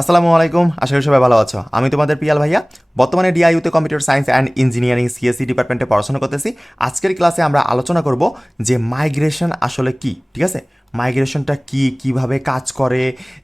আসসালামু আলাইকুম, আশা করি সবাই ভালো আছো। আমি তোমাদের পিয়াল ভাইয়া। বর্তমানে ডিআইউতে computer science and engineering CSC ডিপার্টমেন্টে পড়াশোনা করতেছি। আজকের ক্লাসে আমরা আলোচনা করব যে মাইগ্রেশন আসলে কি, ঠিক আছে? মাইগ্রেশনটা কি, কীভাবে কাজ করে,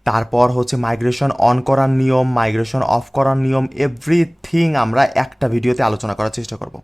তারপর হচ্ছে মাইগ্রেশন অন করার নিয়ম, মাইগ্রেশন অফ করার নিয়ম, এভরিথিং আমরা একটা ভিডিওতে আলোচনা করার চেষ্টা করব।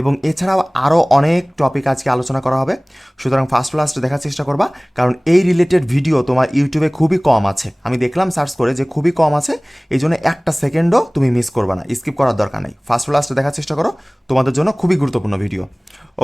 এবং এছাড়াও আরও অনেক টপিক আজকে আলোচনা করা হবে। সুতরাং ফার্স্ট লাস্ট দেখার চেষ্টা করবা, কারণ এই রিলেটেড ভিডিও তোমার ইউটিউবে খুবই কম আছে। আমি দেখলাম সার্চ করে যে খুবই কম আছে এই জন্য একটা সেকেন্ডও তুমি মিস করবে না স্কিপ করার দরকার নেই। ফার্স্ট লাস্ট দেখার চেষ্টা করো, তোমাদের জন্য খুবই গুরুত্বপূর্ণ ভিডিও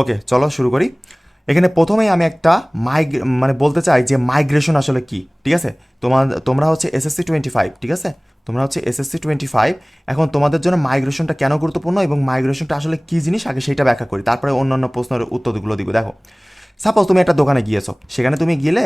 ওকে চলো শুরু করি। এখানে প্রথমেই আমি একটা মাইগ মানে বলতে চাই যে মাইগ্রেশন আসলে কি, ঠিক আছে? তোমার, তোমরা হচ্ছে এসএসসি টোয়েন্টি ফাইভ ঠিক আছে? তোমরা হচ্ছে এসএসসি টোয়েন্টি ফাইভ এখন তোমাদের জন্য মাইগ্রেশনটা কেন গুরুত্বপূর্ণ এবং মাইগ্রেশনটা আসলে কী জিনিস? আগে সেটা ব্যাখ্যা করি, তারপরে অন্যান্য প্রশ্নের উত্তরগুলো দিব। দেখো সাপোজ তুমি একটা দোকানে গিয়েছো, সেখানে তুমি গেলে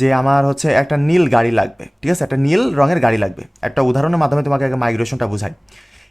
যে আমার হচ্ছে একটা নীল গাড়ি লাগবে, ঠিক আছে? একটা নীল রঙের গাড়ি লাগবে। একটা উদাহরণের মাধ্যমে তোমাকে আগে মাইগ্রেশনটা বুঝাই।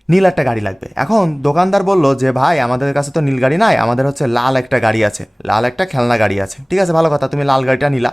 নীল একটা গাড়ি লাগবে। এখন দোকানদার বলল যে, ভাই, আমাদের কাছে তো নীল গাড়ি নাই, আমাদের হচ্ছে লাল একটা গাড়ি আছে, লাল একটা খেলনা গাড়ি আছে। ঠিক আছে, ভালো কথা, তুমি লাল গাড়িটা নিলা।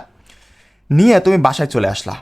নিয়ে তুমি বাসায় চলে আসলা।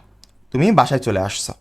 তুমি বাসায় চলে আসছো।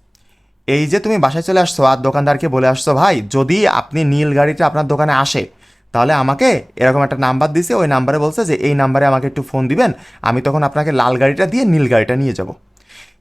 এই যে তুমি বাসায় চলে আসছো আর দোকানদারকে বলে আসছো, ভাই, যদি আপনি নীল গাড়িটা আপনার দোকানে আসে, তাহলে আমাকে এরকম একটা নাম্বার দিছে, ওই নাম্বারে বলছে যে, এই নাম্বারে আমাকে একটু ফোন দিবেন, আমি তখন আপনাকে লাল গাড়িটা দিয়ে নীল গাড়িটা নিয়ে যাব।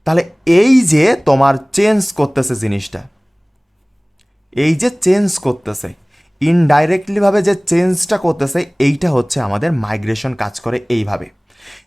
তাহলে এই যে তোমার চেঞ্জ করতেছে জিনিসটা এই যে চেঞ্জ করতেছে ইনডাইরেক্টলিভাবে যে চেঞ্জটা করতেছে, এইটা হচ্ছে আমাদের মাইগ্রেশন কাজ করে এইভাবে।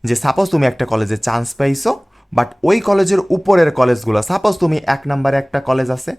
যে সাপোজ তুমি একটা কলেজে চান্স পাইছো বাট ওই কলেজের উপরের কলেজগুলো সাপোজ তুমি এক নাম্বারে একটা কলেজ আছে,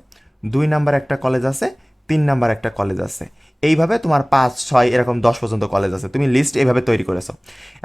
দুই নাম্বার একটা কলেজ আছে, তিন নাম্বার একটা কলেজ আছে। এইভাবে তোমার পাঁচ, ছয়, এরকম দশ পর্যন্ত কলেজ আছে। তুমি লিস্ট এইভাবে তৈরি করেছ।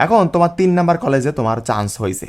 এখন তোমার তিন নাম্বার কলেজে তোমার চান্স হয়েছে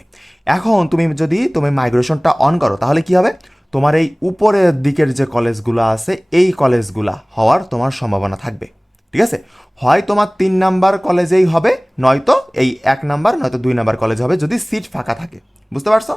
এখন তুমি যদি তুমি মাইগ্রেশনটা অন করো, তাহলে কি হবে? তোমার এই উপরের দিকের যে কলেজগুলো আছে, এই কলেজগুলা হওয়ার তোমার সম্ভাবনা থাকবে। ঠিক আছে? হয় তোমার তিন নাম্বার কলেজেই হবে, নয়তো এই এক নাম্বার, নয়তো দুই নাম্বার কলেজ হবে, যদি সিট ফাঁকা থাকে। বুঝতে পারছ?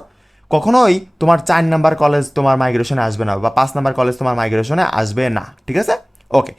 কখনোই তোমার চার নাম্বার কলেজ তোমার মাইগ্রেশনে আসবে না, বা পাঁচ নাম্বার কলেজ তোমার মাইগ্রেশনে আসবে না। ঠিক আছে? ওকে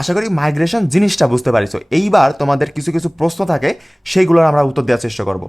আশা করি মাইগ্রেশন জিনিসটা বুঝতে পারিছো। এইবার তোমাদের কিছু কিছু প্রশ্ন থাকে, সেইগুলোর আমরা উত্তর দেওয়ার চেষ্টা করব।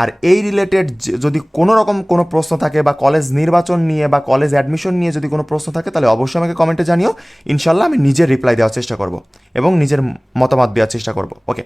আর এই রিলেটেড যদি কোনো রকম কোনো প্রশ্ন থাকে বা কলেজ নির্বাচন নিয়ে বা কলেজ অ্যাডমিশন নিয়ে যদি কোনো প্রশ্ন থাকে, তাহলে অবশ্যই আমাকে কমেন্টে জানিও। ইনশাল্লাহ আমি নিজের রিপ্লাই দেওয়ার চেষ্টা করব এবং নিজের মতামত দেওয়ার চেষ্টা করব। ওকে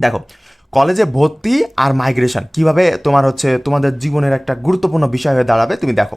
দেখো কলেজে ভর্তি আর মাইগ্রেশন কীভাবে তোমার হচ্ছে তোমাদের জীবনের একটা গুরুত্বপূর্ণ বিষয় হয়ে দাঁড়াবে, তুমি দেখো।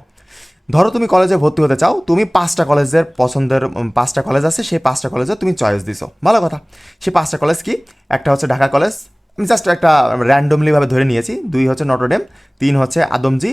ধরো তুমি কলেজে ভর্তি হতে চাও, তুমি পাঁচটা কলেজের পছন্দের পাঁচটা কলেজ আছে, সেই পাঁচটা কলেজে তুমি চয়েস দিছো। ভালো কথা। সেই পাঁচটা কলেজ কি? একটা হচ্ছে ঢাকা কলেজ আমি জাস্ট একটা র্যান্ডমলিভাবে ধরে নিয়েছি। দুই হচ্ছে নটরডেম তিন হচ্ছে আদমজি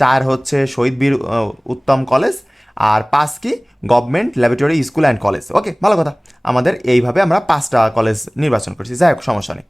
চার হচ্ছে শহীদ বীর উত্তম কলেজ আর পাঁচ কি? Government laboratory school and college okay ভালো কথা। আমাদের এইভাবে আমরা পাঁচটা কলেজ নির্বাচন করছি। যাই হোক, সমস্যা নেই।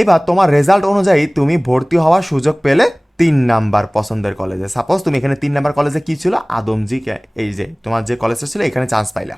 এবার তোমার রেজাল্ট অনুযায়ী তুমি ভর্তি হওয়ার সুযোগ পেলে তিন নাম্বার পছন্দের কলেজে সাপোজ তুমি এখানে তিন নাম্বার কলেজে কি ছিল? আদমজি এই যে, তোমার যে কলেজটা ছিল, এখানে চান্স পাইলা।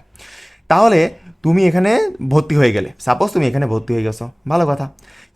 তাহলে তুমি এখানে ভর্তি হয়ে গেলে। সাপোজ তুমি এখানে ভর্তি হয়ে গেছো, ভালো কথা।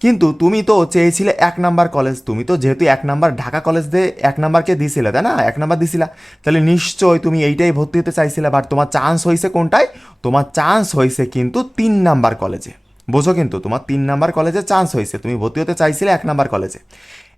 কিন্তু তুমি তো চেয়েছিলে এক নাম্বার কলেজ তুমি তো যেহেতু এক নাম্বার ঢাকা কলেজ দিয়ে এক নাম্বারকে দিছিলে, তাই না? এক নাম্বার দিছিলা। তাহলে নিশ্চয়ই তুমি এইটাই ভর্তি হতে চাইছিলে বাট তোমার চান্স হয়েছে কোনটায়? তোমার চান্স হয়েছে কিন্তু তিন নাম্বার কলেজে বোঝো কিন্তু, তোমার তিন নাম্বার কলেজে চান্স হয়েছে। তুমি ভর্তি হতে চাইছিলে এক নাম্বার কলেজে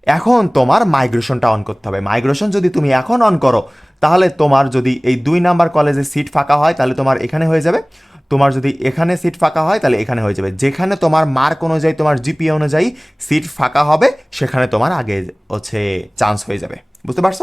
এখন তোমার মাইগ্রেশনটা অন করতে হবে। মাইগ্রেশন যদি তুমি এখন অন করো, তাহলে তোমার যদি এই দুই নাম্বার কলেজে সিট ফাঁকা হয়, তাহলে তোমার এখানে হয়ে যাবে। তোমার যদি এখানে সিট ফাঁকা হয়, তাহলে এখানে হয়ে যাবে। যেখানে তোমার মার্ক অনুযায়ী, তোমার জিপিএ অনুযায়ী সিট ফাঁকা হবে, সেখানে তোমার আগে হচ্ছে চান্স হয়ে যাবে। বুঝতে পারছ?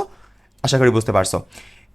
আশা করি বুঝতে পারছ।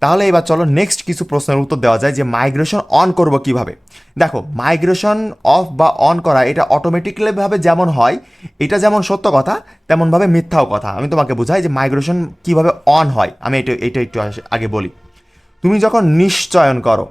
তাহলে এবার চলো নেক্সট কিছু প্রশ্নের উত্তর দেওয়া যায় যে মাইগ্রেশন অন করব কীভাবে? দেখো মাইগ্রেশন অফ বা অন করা এটা অটোমেটিক্যালিভাবে যেমন হয়, এটা যেমন সত্য কথা তেমনভাবে মিথ্যাও কথা। আমি তোমাকে বোঝাই যে মাইগ্রেশন কীভাবে অন হয়। আমি এটা এটা একটু আগে বলি। তুমি যখন নিশ্চয়ন করো,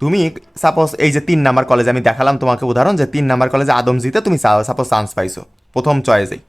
তুমি সাপোজ এই যে তিন নাম্বার কলেজে আমি দেখালাম তোমাকে উদাহরণ যে তিন নাম্বার কলেজে আদমজিতে তুমি সাপোজ চান্স পাইছো, প্রথম চয়েসেই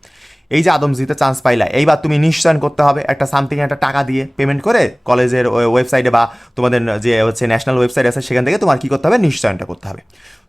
এই যে আদমজিতে চান্স পাইলা, এইবার তুমি নিশ্চয়ন করতে হবে একটা সামথিং একটা টাকা দিয়ে পেমেন্ট করে কলেজের ওয়েবসাইটে বা তোমাদের যে হচ্ছে ন্যাশনাল ওয়েবসাইট আছে, সেখান থেকে তোমার কি করতে হবে? নিশ্চয়নটা করতে হবে।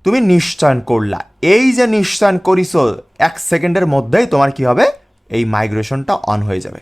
তুমি নিশ্চয়ন করলা। এই যে নিশ্চয়ন করিছো, এক সেকেন্ডের মধ্যেই তোমার কি হবে? এই মাইগ্রেশনটা অন হয়ে যাবে।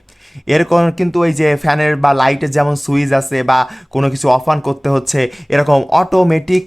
এর কোন কিন্তু ওই যে ফ্যানের বা লাইটের যেমন সুইচ আছে বা কোনো কিছু অফ অন করতে হচ্ছে, এরকম অটোমেটিক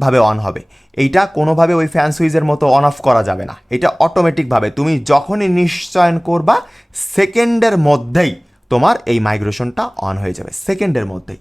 ভাবে অন হবে। এইটা কোনোভাবে ওই ফ্যান সুইচের মতো অন অফ করা যাবে না। এটা অটোমেটিকভাবে তুমি যখনই নিশ্চয়ন করবা সেকেন্ডের মধ্যেই তোমার এই মাইগ্রেশনটা অন হয়ে যাবে। সেকেন্ডের মধ্যেই।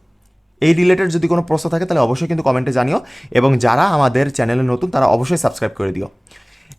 এই রিলেটেড যদি কোনো প্রশ্ন থাকে, তাহলে অবশ্যই কিন্তু কমেন্টে জানিও। এবং যারা আমাদের চ্যানেলে নতুন, তারা অবশ্যই সাবস্ক্রাইব করে দিও।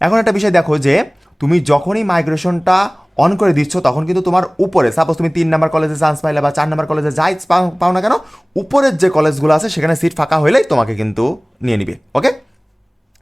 এখন একটা বিষয় দেখো যে তুমি যখনই মাইগ্রেশনটা অন করে দিচ্ছ, তখন কিন্তু তোমার উপরে সাপোজ তুমি তিন নাম্বার কলেজে চান্স পাইলে বা চার নাম্বার কলেজে যাই পাও- না কেন, উপরের যে কলেজগুলো আছে, সেখানে সিট ফাঁকা হলেই তোমাকে কিন্তু নিয়ে নিবে ওকে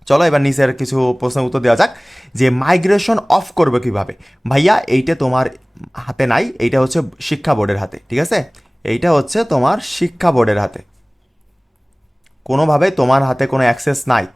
চলো এবার নিচের কিছু প্রশ্নের উত্তর দেওয়া যাক, যে মাইগ্রেশন অফ করবে কীভাবে? ভাইয়া, এইটা তোমার হাতে নাই, এইটা হচ্ছে শিক্ষা বোর্ডের হাতে, ঠিক আছে? এইটা হচ্ছে তোমার শিক্ষা বোর্ডের হাতে। কোনোভাবে তোমার হাতে কোনো অ্যাক্সেস নাই।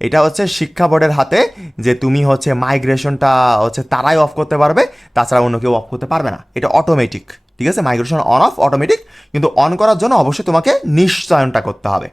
এটা হচ্ছে শিক্ষা বোর্ডের হাতে, যে তুমি হচ্ছে মাইগ্রেশনটা হচ্ছে তারাই অফ করতে পারবে, তাছাড়া অন্য কেউ অফ করতে পারবে না। এটা অটোমেটিক ঠিক আছে? মাইগ্রেশন অন অফ অটোমেটিক কিন্তু অন করার জন্য অবশ্যই তোমাকে নিশ্চয়নটা করতে হবে।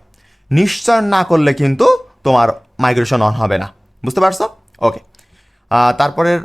নিশ্চয়ন না করলে কিন্তু তোমার মাইগ্রেশন অন হবে না। বুঝতে পারছ? ওকে তারপরের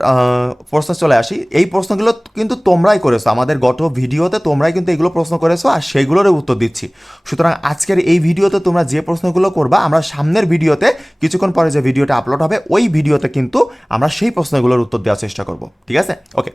প্রশ্ন চলে আসি। এই প্রশ্নগুলো কিন্তু তোমরাই করেছ। আমাদের গত ভিডিওতে তোমরাই কিন্তু এগুলো প্রশ্ন করেছ আর সেগুলোরই উত্তর দিচ্ছি। সুতরাং আজকের এই ভিডিওতে তোমরা যে প্রশ্নগুলো করবা, আমরা সামনের ভিডিওতে, কিছুক্ষণ পরে যে ভিডিওটা আপলোড হবে, ওই ভিডিওতে কিন্তু আমরা সেই প্রশ্নগুলোর উত্তর দেওয়ার চেষ্টা করব। ঠিক আছে? ওকে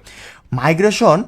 মাইগ্রেশন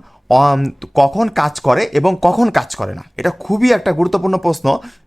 কখন কাজ করে এবং কখন কাজ করে না? এটা খুবই একটা গুরুত্বপূর্ণ প্রশ্ন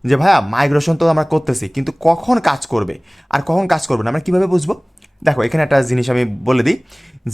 যে, ভাইয়া মাইগ্রেশন তো আমরা করতেছি, কিন্তু কখন কাজ করবে? আর কখন কাজ করবে না? আমরা কীভাবে বুঝব? দেখো, এখানে একটা জিনিস আমি বলে দিই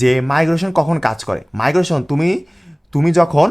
যে মাইগ্রেশন কখন কাজ করে? মাইগ্রেশন তুমি তুমি যখন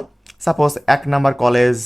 সাপোজ এক নাম্বার কলেজ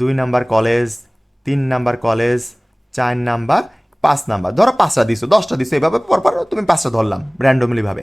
দুই নাম্বার কলেজ তিন নাম্বার কলেজ চার নাম্বার, পাঁচ নাম্বার, ধরো পাঁচটা দিছো, দশটা দিছো, এভাবে পরপর তুমি পাঁচটা ধরলাম র্যান্ডমলিভাবে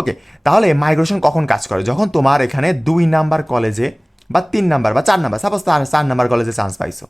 ওকে তাহলে মাইগ্রেশন কখন কাজ করে? যখন তোমার এখানে দুই নাম্বার কলেজে বা তিন নাম্বার বা চার নাম্বার সাপোজ চার নাম্বার কলেজে চান্স পাইছো।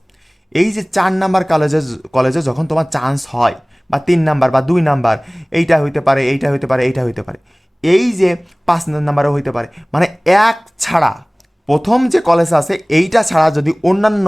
এই যে চার নাম্বার কলেজে কলেজে যখন তোমার চান্স হয় বা তিন নাম্বার বা দুই নাম্বার, এইটা হইতে পারে, এইটা হইতে পারে, এইটা হইতে পারে। এই যে পাঁচ নাম্বারও হইতে পারে। মানে এক ছাড়া, প্রথম যে কলেজ আছে, এইটা ছাড়া যদি অন্যান্য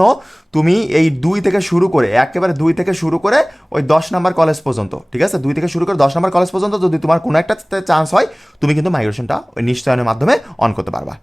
তুমি এই দুই থেকে শুরু করে, একেবারে দুই থেকে শুরু করে ওই দশ নাম্বার কলেজ পর্যন্ত, ঠিক আছে? দুই থেকে শুরু করে দশ নাম্বার কলেজ পর্যন্ত যদি তোমার কোনো একটা চান্স হয়, তুমি কিন্তু মাইগ্রেশনটা ওই নিশ্চয়নের মাধ্যমে অন করতে পারবা।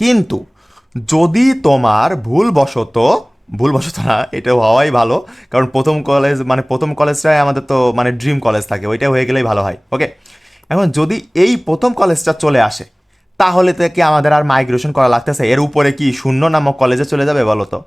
কিন্তু যদি তোমার ভুলবশত ভুলবশত না এটা হওয়াই ভালো। কারণ প্রথম কলেজ মানে প্রথম কলেজটাই আমাদের তো মানে ড্রিম কলেজ থাকে ওইটা হয়ে গেলেই ভালো হয় ওকে এখন যদি এই প্রথম কলেজটা চলে আসে, তাহলে তো কি আমাদের আর মাইগ্রেশন করা লাগতেছে, এর উপরে কি শূন্য নামক কলেজে চলে যাবে বলো তো?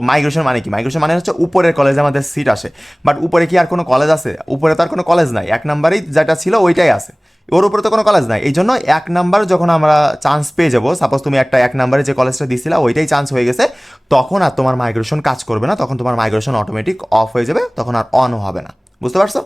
মাইগ্রেশন মানে কি? মাইগ্রেশন মানে হচ্ছে উপরের কলেজে আমাদের সিট আসে। বাট উপরে কি আর কোনো কলেজ আছে? উপরে তো আর কোনো কলেজ নাই। এক নাম্বারেই যেটা ছিল ওইটাই আছে। ওর উপরে তো কোনো কলেজ নাই। এই জন্য এক নাম্বার যখন আমরা চান্স পেয়ে যাব সাপোজ তুমি একটা এক নাম্বারে যে কলেজটা দিছিলা, ওইটাই চান্স হয়ে গেছে, তখন আর তোমার মাইগ্রেশন কাজ করবে না। তখন তোমার মাইগ্রেশন অটোমেটিক অফ হয়ে যাবে, তখন আর অনও হবে না। বুঝতে পারছ?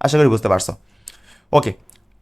আশা করি বুঝতে পারছ। ওকে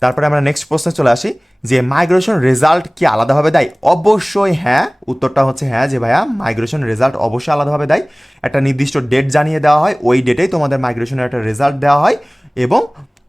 তারপরে আমরা নেক্সট প্রশ্নে চলে আসি। যে মাইগ্রেশন রেজাল্ট কি আলাদাভাবে দেয়? অবশ্যই হ্যাঁ। উত্তরটা হচ্ছে হ্যাঁ যে ভাইয়া মাইগ্রেশন রেজাল্ট অবশ্যই আলাদাভাবে দেয়। একটা নির্দিষ্ট ডেট জানিয়ে দেওয়া হয়, ওই ডেটেই তোমাদের মাইগ্রেশনের একটা রেজাল্ট দেওয়া হয় এবং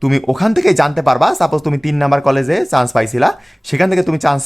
তুমি ওখান থেকেই জানতে পারবা। সাপোজ তুমি তিন নাম্বার কলেজে চান্স পাইছিলা, সেখান থেকে তুমি চান্স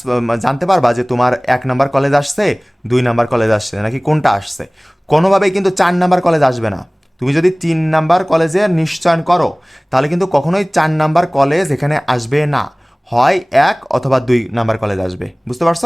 জানতে পারবা যে তোমার এক নাম্বার কলেজ আসছে, দুই নাম্বার কলেজ আসছে, নাকি কোনটা আসছে? কোনোভাবেই কিন্তু চার নাম্বার কলেজ আসবে না। তুমি যদি তিন নাম্বার কলেজে নিশ্চয়ন করো, তাহলে কিন্তু কখনোই চার নাম্বার কলেজ এখানে আসবে না। হয় এক অথবা দুই নাম্বার কলেজ আসবে। বুঝতে পারছ?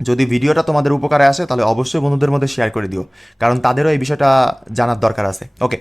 যদি ভিডিওটা তোমাদের উপকারে আসে, তাহলে অবশ্যই বন্ধুদের মধ্যে শেয়ার করে দিও। কারণ তাদেরও এই বিষয়টা জানার দরকার আছে। ওকে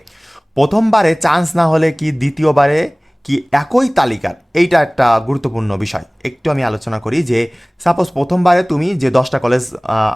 প্রথমবারে চান্স না হলে কি দ্বিতীয়বারে কি একই তালিকার? এইটা একটা গুরুত্বপূর্ণ বিষয়। একটু আমি আলোচনা করি যে সাপোজ প্রথমবারে তুমি যে দশটা কলেজ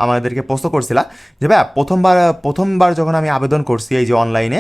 আমাদেরকে প্রশ্ন করছিলা, যে ভাইয়া, প্রথমবার প্রথমবার যখন আমি আবেদন করছি এই যে অনলাইনে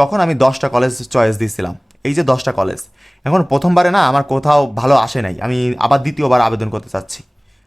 তখন আমি দশটা কলেজ চয়েস দিয়েছিলাম এই যে দশটা কলেজ এখন প্রথমবারে না আমার কোথাও ভালো আসে নাই। আমি আবার দ্বিতীয়বার আবেদন করতে চাচ্ছি।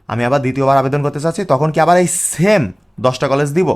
আমি আবার দ্বিতীয়বার আবেদন করতে চাচ্ছি, তখন কি আবার এই সেম দশটা কলেজ দিব?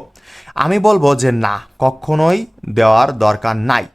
আমি বলব যে না, কখনোই দেওয়ার দরকার নাই।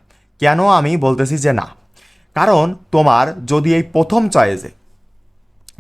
কেন আমি বলতেছি যে না? কারণ তোমার যদি এই প্রথম চয়েসে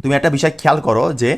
তুমি একটা বিষয় খেয়াল করো যে,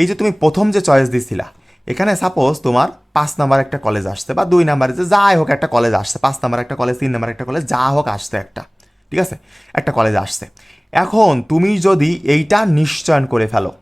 এই যে তুমি প্রথম যে চয়েস দিছিলা, এখানে সাপোজ তোমার পাঁচ নাম্বার একটা কলেজ আসছে বা দুই নাম্বারে যে যাই হোক একটা কলেজ আসছে, পাঁচ নাম্বার একটা কলেজ তিন নাম্বার একটা কলেজ যা হোক আসছে একটা। ঠিক আছে? একটা কলেজ আসছে। এখন তুমি যদি এইটা নিশ্চয়ন করে ফেলো,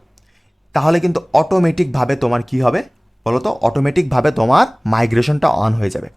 তাহলে কিন্তু অটোমেটিকভাবে তোমার কি হবে? বলো তো অটোমেটিকভাবে তোমার মাইগ্রেশনটা অন হয়ে যাবে।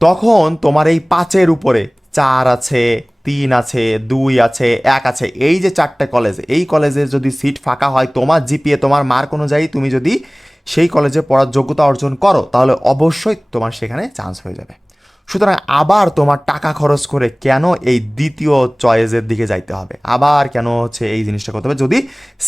তখন তোমার এই পাঁচের উপরে চার আছে, তিন আছে, দুই আছে, এক আছে, এই যে চারটে কলেজ এই কলেজে যদি সিট ফাঁকা হয়, তোমার জিপিএ তোমার মার্ক অনুযায়ী তুমি যদি সেই কলেজে পড়ার যোগ্যতা অর্জন করো, তাহলে অবশ্যই তোমার সেখানে চান্স হয়ে যাবে। সুতরাং আবার তোমার টাকা খরচ করে কেন এই দ্বিতীয় চয়েসের দিকে যাইতে হবে? আবার কেন হচ্ছে এই জিনিসটা করতে হবে? যদি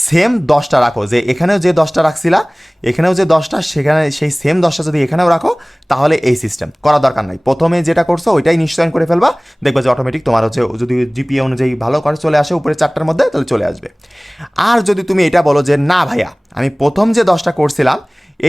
সেম দশটা রাখো, যে এখানেও যে দশটা রাখছিলা, এখানেও যে দশটা, সেখানে সেই সেম দশটা যদি এখানেও রাখো, তাহলে এই সিস্টেম করার দরকার নাই। প্রথমে যেটা করছ, ওইটাই নিশ্চয়ন করে ফেলবা। দেখবা যে অটোমেটিক তোমার হচ্ছে যদি জিপিএ অনুযায়ী ভালো করে চলে আসে উপরে চারটার মধ্যে, তাহলে চলে আসবে। আর যদি তুমি এটা বলো যে, না ভাইয়া, আমি প্রথম যে দশটা করছিলাম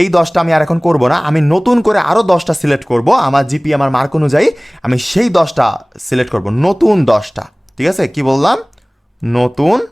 এই দশটা আমি আর এখন করব না। আমি নতুন করে আরও দশটা সিলেক্ট করব। আমার জিপি আমার মার্ক অনুযায়ী আমি সেই দশটা সিলেক্ট করব। নতুন দশটা, ঠিক আছে? কি বললাম? নতুন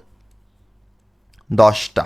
দশটা।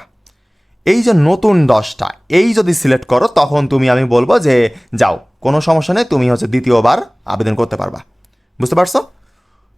এই যে নতুন দশটা, এই যদি সিলেক্ট করো, তখন তুমি, আমি বলব যে যাও, কোনো সমস্যা নেই, তুমি হচ্ছে দ্বিতীয়বার আবেদন করতে পারবা। বুঝতে পারছ?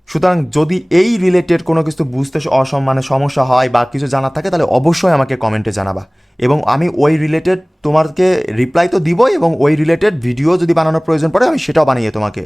সুতরাং যদি এই রিলেটেড কোনো কিছু বুঝতে অসম মানে সমস্যা হয় বা কিছু জানার থাকে, তাহলে অবশ্যই আমাকে কমেন্টে জানাবা। এবং আমি ওই রিলেটেড তোমাকে রিপ্লাই তো দিবই এবং ওই রিলেটেড ভিডিও যদি বানানোর প্রয়োজন পড়ে, আমি সেটাও বানিয়ে তোমাকে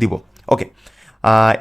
দিব। ওকে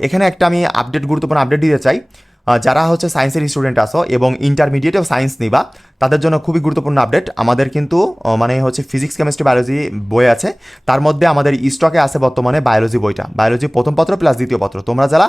এখানে একটা আমি আপডেট গুরুত্বপূর্ণ আপডেট দিতে চাই। যারা হচ্ছে সায়েন্সের স্টুডেন্ট আসো এবং ইন্টারমিডিয়েটেও সায়েন্স নিবা, তাদের জন্য খুবই গুরুত্বপূর্ণ আপডেট আমাদের কিন্তু মানে হচ্ছে ফিজিক্স কেমিস্ট্রি বায়োলজি বই আছে। তার মধ্যে আমাদের স্টকে আছে বর্তমানে বায়োলজি বইটা। বায়োলজি প্রথম পত্র প্লাস দ্বিতীয় পত্র। তোমরা যারা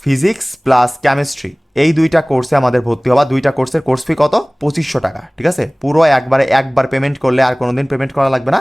ফিজিক্স প্লাস কেমিস্ট্রি এই দুইটা কোর্সে আমাদের ভর্তি হওয়া দুইটা কোর্সের কোর্স ফি কত? পঁচিশশো টাকা, ঠিক আছে? পুরো একবারে, একবার পেমেন্ট করলে আর কোনো দিন পেমেন্ট করা লাগবে না।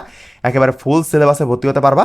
একেবারে ফুল সিলেবাসে ভর্তি হতে পারবা।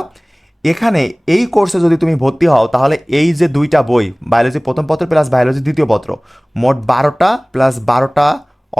এখানে এই কোর্সে যদি তুমি ভর্তি হও, তাহলে এই যে দুইটা বই বায়োলজি প্রথম পত্র প্লাস বায়োলজি দ্বিতীয় পত্র, মোট বারোটা প্লাস বারোটা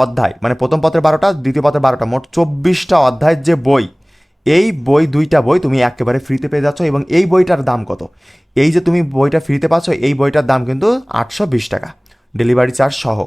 অধ্যায় মানে প্রথম পত্রের বারোটা, দ্বিতীয় পত্রের বারোটা, মোট চব্বিশটা অধ্যায়ের যে বই, এই বই, দুইটা বই তুমি একেবারে ফ্রিতে পেয়ে যাচ্ছ এবং এই বইটার দাম কত? এই যে তুমি বইটা ফ্রিতে পাচ্ছ, এই বইটার দাম কিন্তু আটশো বিশ টাকা। ডেলিভারি চার্জ সহ।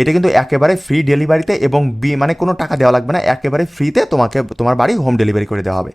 এটা কিন্তু একেবারে ফ্রি ডেলিভারিতে এবং বি মানে কোনো টাকা দেওয়া লাগবে না, একেবারে ফ্রিতে তোমাকে, তোমার বাড়ি হোম ডেলিভারি করে দেওয়া হবে।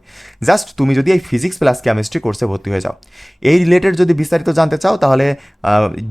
জাস্ট তুমি যদি এই ফিজিক্স প্লাস কেমিস্ট্রি কোর্সে ভর্তি হয়ে যাও। এই রিলেটেড যদি বিস্তারিত জানতে চাও, তাহলে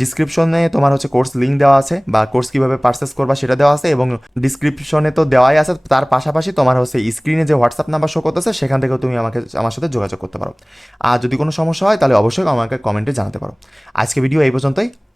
ডিসক্রিপশনে তোমার হচ্ছে কোর্স লিঙ্ক দেওয়া আছে বা কোর্স কীভাবে পারচেস করবা সেটা দেওয়া আছে এবং ডিসক্রিপশনে তো দেওয়াই আছে। তার পাশাপাশি তোমার হচ্ছে স্ক্রিনে যে হোয়াটসঅ্যাপ নাম্বার শো করতেছে, সেখান থেকেও তুমি আমাকে, আমার সাথে যোগাযোগ করতে পারো। আর যদি কোনো সমস্যা হয়, তাহলে অবশ্যই আমাকে কমেন্টে জানাতে পারো। আজকে ভিডিও এই পর্যন্তই।